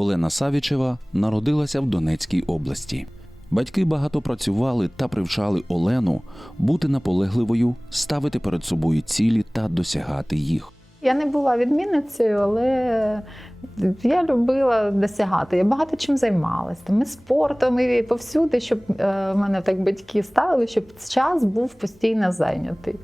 Олена Савічева народилася в Донецькій області. Батьки багато працювали та привчали Олену бути наполегливою, ставити перед собою цілі та досягати їх. Я не була відмінницею, але я любила досягати. Я багато чим займалася. Там і спортом, і повсюди, щоб е, мене так батьки ставили, щоб час був постійно зайнятий.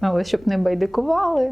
Але щоб не байдикували.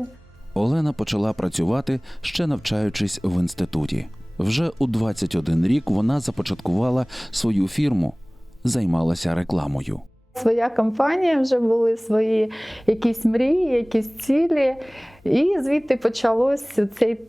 Олена почала працювати ще навчаючись в інституті. Вже у 21 рік вона започаткувала свою фірму, займалася рекламою. Своя компанія вже були свої якісь мрії, якісь цілі. І звідти почалось цей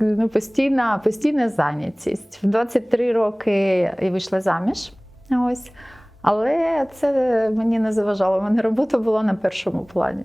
ну, постійна, постійна зайнятість. В 23 роки я вийшла заміж. Ось. Але це мені не заважало. У мене робота була на першому плані.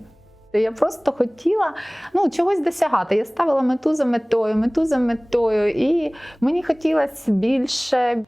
Я просто хотіла ну, чогось досягати. Я ставила мету за метою, мету за метою, і мені хотілося більше,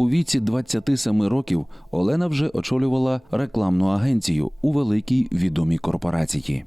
У віці 27 років Олена вже очолювала рекламну агенцію у великій відомій корпорації.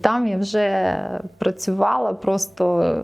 Там я вже працювала просто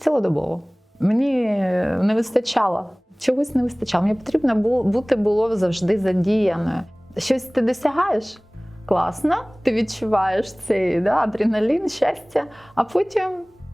цілодобово. Мені не вистачало, чогось не вистачало. Мені потрібно було бути було завжди задіяною. Щось ти досягаєш класно, ти відчуваєш цей да, адреналін, щастя, а потім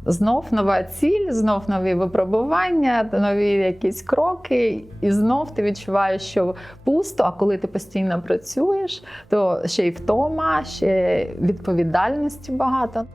знов нова ціль, знов нові випробування, нові якісь кроки, і знов ти відчуваєш, що пусто. А коли ти постійно працюєш, то ще й втома, ще відповідальності багато.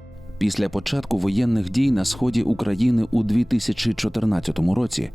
Після початку воєнних дій на сході України у 2014 році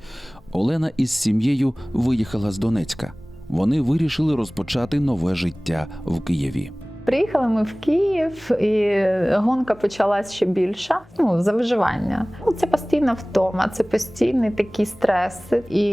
Олена із сім'єю виїхала з Донецька. Вони вирішили розпочати нове життя в Києві. Приїхали ми в Київ, і гонка почалась ще більша. Ну, за виживання. Ну, це постійна втома, це постійний такий стрес. І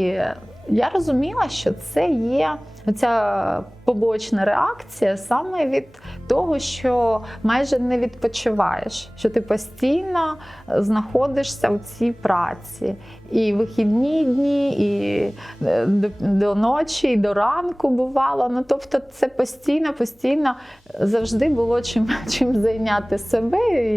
я розуміла, що це є ця побочна реакція саме від того, що майже не відпочиваєш, що ти постійно знаходишся в цій праці. І вихідні дні, і е, до, ночі, і до ранку бувало. Ну тобто, це постійно, постійно завжди було чим, чим зайняти себе.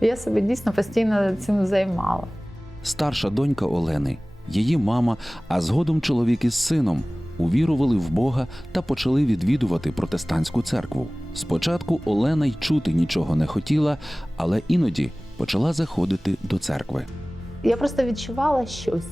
І я себе дійсно постійно цим займала. Старша донька Олени, її мама, а згодом чоловік із сином увірували в Бога та почали відвідувати протестантську церкву. Спочатку Олена й чути нічого не хотіла, але іноді почала заходити до церкви. Я просто відчувала щось.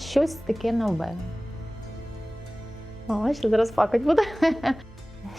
Щось таке нове. О, ще зараз плакать буде.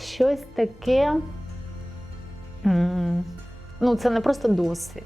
Щось таке. Ну, це не просто досвід.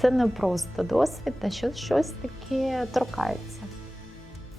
Це не просто досвід, а щось таке торкається.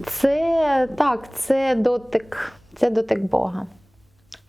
Це так, це дотик, це дотик Бога,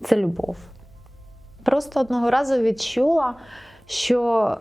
це любов. Просто одного разу відчула, що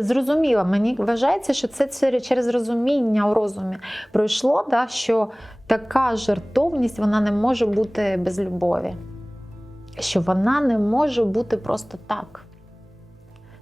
зрозуміла, мені вважається, що це через розуміння у розумі пройшло, да, що така жертовність вона не може бути без любові, що вона не може бути просто так,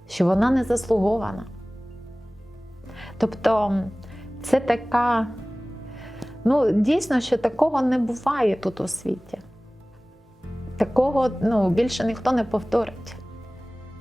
що вона не заслугована. Тобто це така, ну, дійсно, що такого не буває тут у світі. Такого ну, більше ніхто не повторить.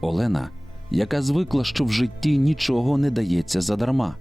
Олена, яка звикла, що в житті нічого не дається задарма,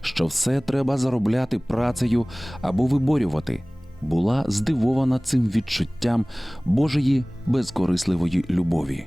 що все треба заробляти працею або виборювати, була здивована цим відчуттям Божої безкорисливої любові.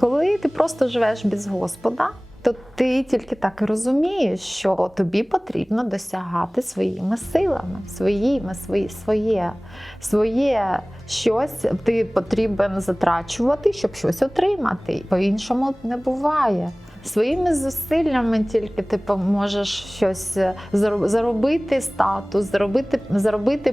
Коли ти просто живеш без Господа, то ти тільки так і розумієш, що тобі потрібно досягати своїми силами, своїми, свої, своє, своє щось ти потрібен затрачувати, щоб щось отримати. По-іншому не буває. Своїми зусиллями тільки ти можеш щось е, заробити статус, заробити, заробити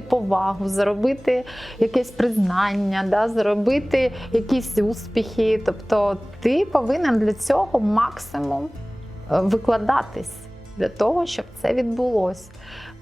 повагу, заробити якесь признання, да, заробити якісь успіхи. Тобто ти повинен для цього максимум е, викладатись для того, щоб це відбулося.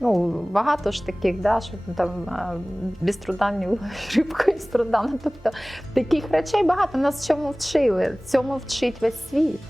Ну, багато ж таких, да, що там е, без труда ні рибка із труда. Ну, тобто таких речей багато нас чому вчили. Цьому вчить весь світ.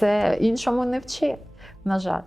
Це іншому не вчить, на жаль.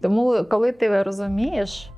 Тому, коли ти розумієш,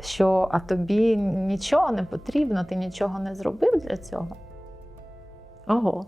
що а тобі нічого не потрібно, ти нічого не зробив для цього. Ого.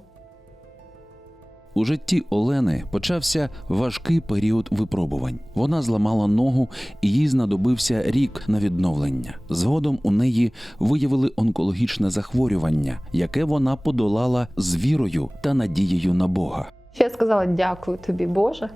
У житті Олени почався важкий період випробувань. Вона зламала ногу, і їй знадобився рік на відновлення. Згодом у неї виявили онкологічне захворювання, яке вона подолала з вірою та надією на Бога. Я сказала дякую тобі, Боже,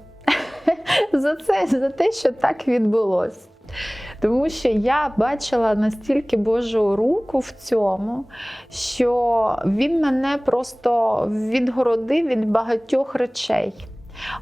за це, за те, що так відбулося. Тому що я бачила настільки Божу руку в цьому, що він мене просто відгородив від багатьох речей.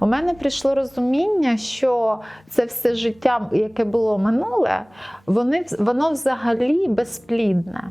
У мене прийшло розуміння, що це все життя, яке було минуле, вони, воно взагалі безплідне.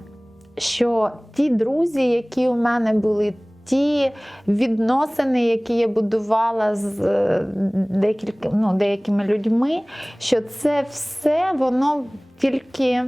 Що ті друзі, які у мене були, ті відносини, які я будувала з е, декілька, ну, деякими людьми, що це все воно тільки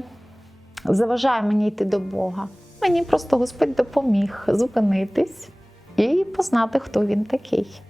заважає мені йти до Бога. Мені просто Господь допоміг зупинитись і познати, хто він такий.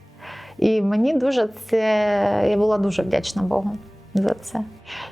І мені дуже це я була дуже вдячна Богу за це.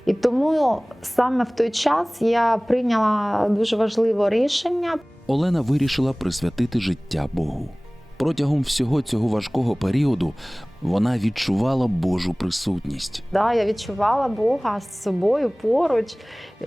І тому саме в той час я прийняла дуже важливе рішення Олена вирішила присвятити життя Богу. Протягом всього цього важкого періоду вона відчувала Божу присутність. Да, я відчувала Бога з собою поруч.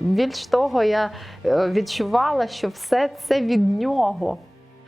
Більш того, я е, відчувала, що все це від нього.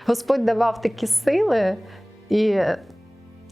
Господь давав такі сили, і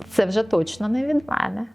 це вже точно не від мене.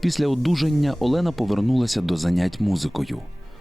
Після одужання Олена повернулася до занять музикою.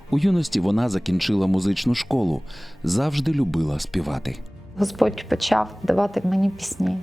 У юності вона закінчила музичну школу, завжди любила співати. Господь почав давати мені пісні.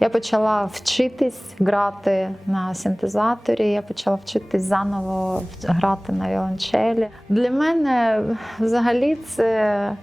Я почала вчитись грати на синтезаторі, я почала вчитись заново грати на віолончелі. Для мене взагалі це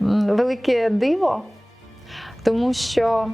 велике диво, тому що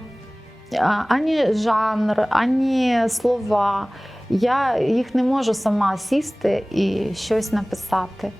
ані жанр, ані слова. Я їх не можу сама сісти і щось написати.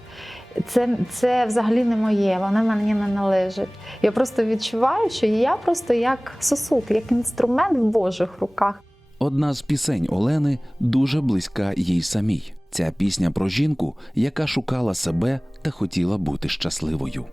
Це, це взагалі не моє, воно мені не належить. Я просто відчуваю, що я просто як сосуд, як інструмент в Божих руках. Одна з пісень Олени дуже близька їй самій. Ця пісня про жінку, яка шукала себе та хотіла бути щасливою.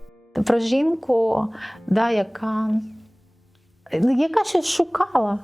Про жінку, да, яка, ну, яка щось шукала.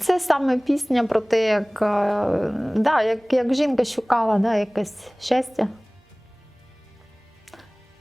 Це саме пісня про те, як, е, да, як, як жінка шукала да, якесь щастя.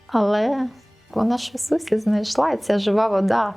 Але вона ж в Ісусі знайшла і ця жива вода.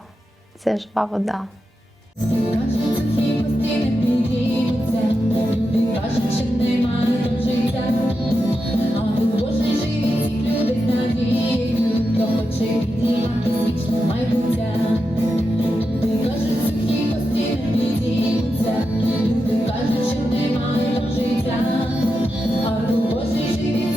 Це жива вода. Кажуть,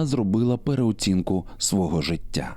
Згодом зробила переоцінку свого життя.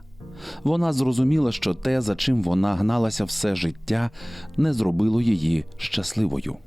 Вона зрозуміла, що те, за чим вона гналася все життя, не зробило її щасливою.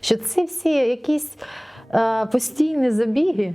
Що ці всі якісь е, постійні забіги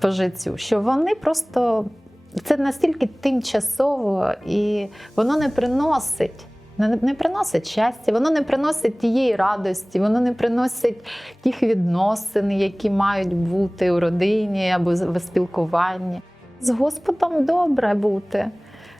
по життю, що вони просто це настільки тимчасово і воно не приносить. Не, приносить щастя, воно не приносить тієї радості, воно не приносить тих відносин, які мають бути у родині або в спілкуванні. З Господом добре бути.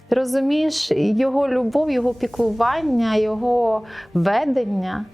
Ти розумієш, його любов, його піклування, його ведення.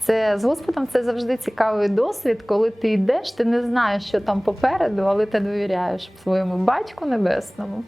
Це з Господом це завжди цікавий досвід, коли ти йдеш, ти не знаєш, що там попереду, але ти довіряєш своєму батьку небесному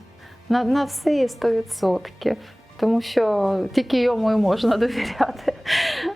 на, на всі 100%. Тому що тільки йому і можна довіряти.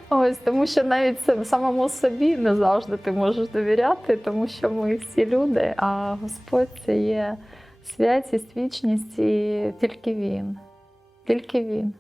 Ось тому, що навіть самому собі не завжди ти можеш довіряти, тому що ми всі люди, а Господь це є святість, вічність і тільки Він. Тільки Він.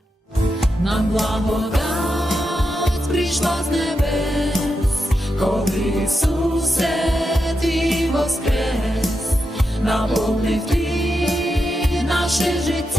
Нам благодать прийшла з небес, коли Ісусе Твій воскрес, наповнив ти наше життя,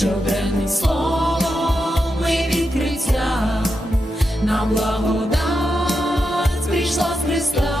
щоденним словом ми відкриття, нам благодать прийшла з Христа,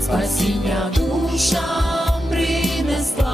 спасіння душам принесе.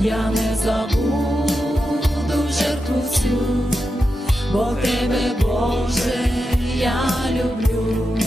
я не забуду жертву цю, бо тебе, Боже, я люблю.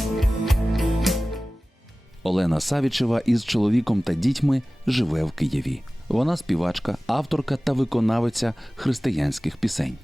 Олена Савічева із чоловіком та дітьми живе в Києві. Вона співачка, авторка та виконавиця християнських пісень.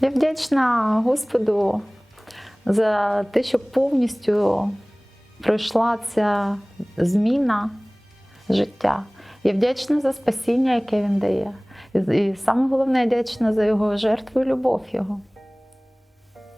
Я вдячна Господу за те, що повністю пройшла ця зміна життя. Я вдячна за спасіння, яке він дає. І, саме головне, я вдячна за його жертву і любов його,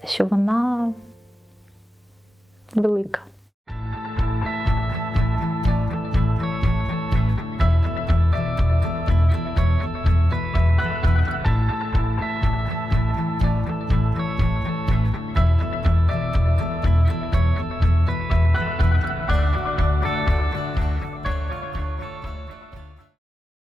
що вона велика.